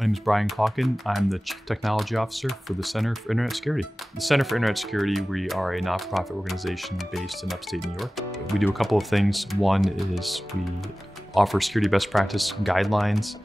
My name is Brian Calkin. I'm the Chief Technology Officer for the Center for Internet Security. The Center for Internet Security, we are a nonprofit organization based in upstate New York. We do a couple of things. One is we offer security best practice guidelines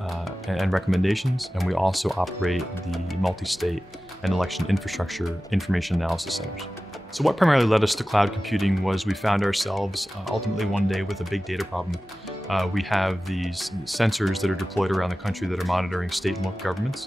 uh, and recommendations, and we also operate the multi-state and election infrastructure information analysis centers. So what primarily led us to cloud computing was we found ourselves uh, ultimately one day with a big data problem. Uh, we have these sensors that are deployed around the country that are monitoring state and local governments,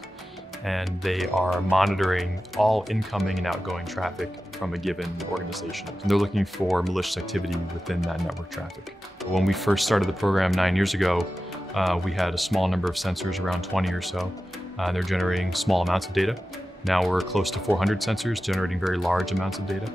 and they are monitoring all incoming and outgoing traffic from a given organization. And they're looking for malicious activity within that network traffic. When we first started the program nine years ago, uh, we had a small number of sensors, around 20 or so. Uh, they're generating small amounts of data. Now we're close to 400 sensors generating very large amounts of data.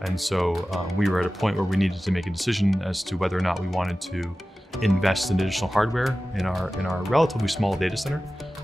And so um, we were at a point where we needed to make a decision as to whether or not we wanted to invest in additional hardware in our, in our relatively small data center,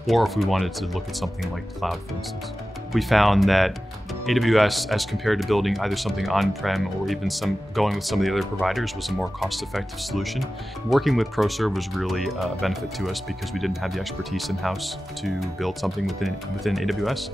or if we wanted to look at something like cloud, for instance. We found that AWS, as compared to building either something on-prem or even some going with some of the other providers, was a more cost-effective solution. Working with ProServe was really a benefit to us because we didn't have the expertise in-house to build something within, within AWS.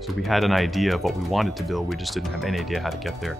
So we had an idea of what we wanted to build, we just didn't have any idea how to get there.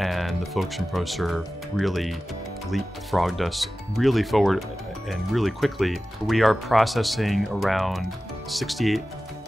And the folks from ProServe really leapfrogged us really forward and really quickly. We are processing around 68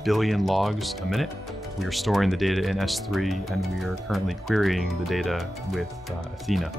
billion logs a minute we are storing the data in S3 and we are currently querying the data with uh, Athena.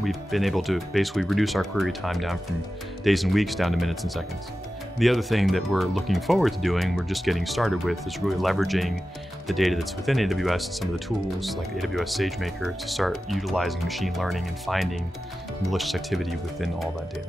We've been able to basically reduce our query time down from days and weeks down to minutes and seconds. The other thing that we're looking forward to doing, we're just getting started with, is really leveraging the data that's within AWS and some of the tools like AWS SageMaker to start utilizing machine learning and finding malicious activity within all that data.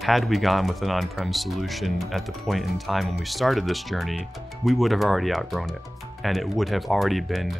Had we gone with an on-prem solution at the point in time when we started this journey, we would have already outgrown it and it would have already been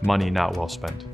money not well spent.